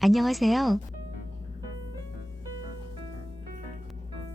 안녕하세요.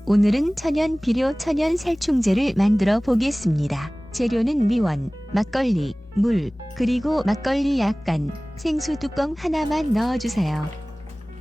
오늘은 천연 비료 천연 살충제를 만들어 보겠습니다. 재료는 미원, 막걸리, 물, 그리고 막걸리 약간, 생수 뚜껑 하나만 넣어주세요.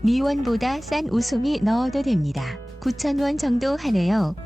미원보다 싼 우송이 넣어도 됩니다. 9,000원 정도 하네요.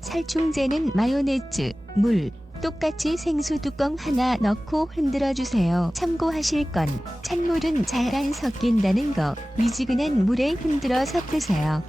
살충제는 마요네즈, 물, 똑같이 생수 뚜껑 하나 넣고 흔들어 주세요. 참고하실 건 찬물은 잘 안 섞인다는 거. 미지근한 물에 흔들어 섞으세요.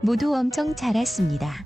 모두 엄청 자랐습니다.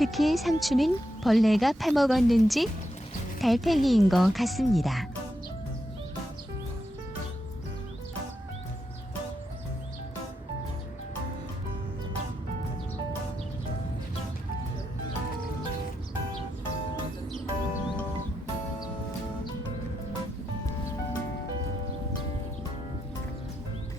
특히 상추는 벌레가 파먹었는지 달팽이인 것 같습니다.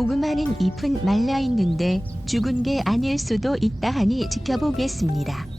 고구마는 잎은 말라 있는데 죽은 게 아닐 수도 있다 하니 지켜보겠습니다.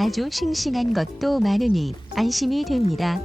아주 싱싱한 것도 많으니 안심이 됩니다.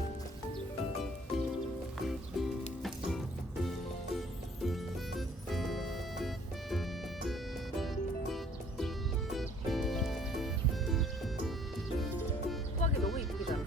자랐어.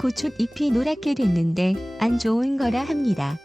고추잎이 노랗게 됐는데 안 좋은 거라 합니다.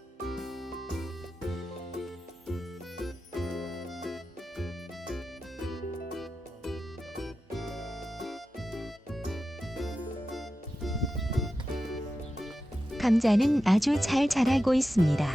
감자는 아주 잘 자라고 있습니다.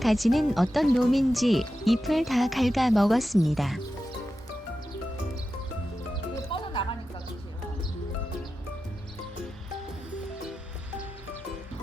가지는 어떤 놈인지 잎을 다 갉아 먹었습니다.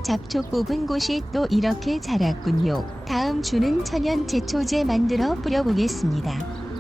잡초 뽑은 곳이 또 이렇게 자랐군요. 다음 주는 천연 제초제 만들어 뿌려보겠습니다.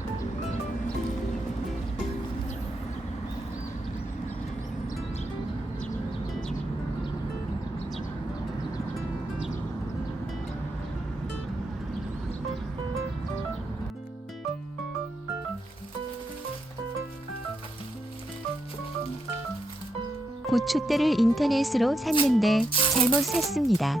고추대를 인터넷으로 샀는데 잘못 샀습니다.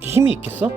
힘이 있겠어?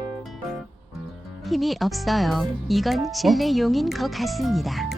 힘이 없어요. 이건 실내용인 것 같습니다.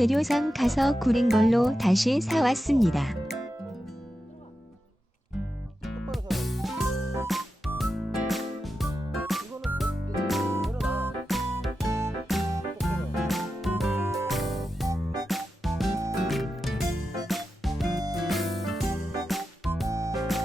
재료상 가서 구린 걸로 다시 사왔습니다.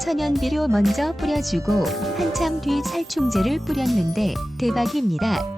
천연 비료 먼저 뿌려주고 한참 뒤 살충제를 뿌렸는데 대박입니다.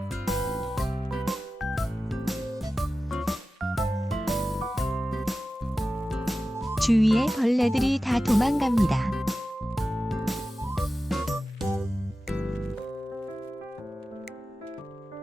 주위에 벌레들이 다 도망갑니다.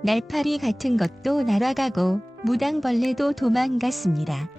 날파리 같은 것도 날아가고 무당벌레도 도망갔습니다.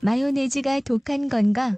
마요네즈가 독한 건가?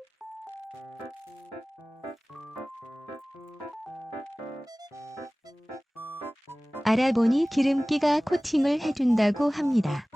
알아보니 기름기가 코팅을 해준다고 합니다.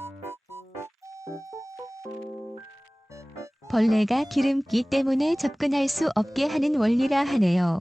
벌레가 기름기 때문에 접근할 수 없게 하는 원리라 하네요.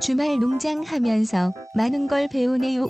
주말 농장 하면서 많은 걸 배우네요.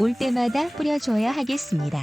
올 때마다 뿌려줘야 하겠습니다.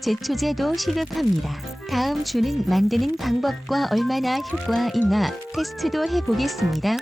제초제도 시급합니다. 다음 주는 만드는 방법과 얼마나 효과 있나 테스트도 해보겠습니다.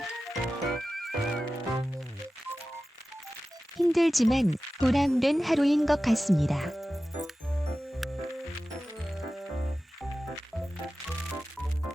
힘들지만 보람된 하루인 것 같습니다.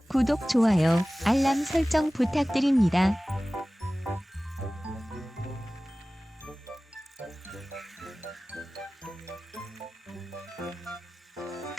구독, 좋아요, 알람 설정 부탁드립니다.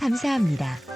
감사합니다.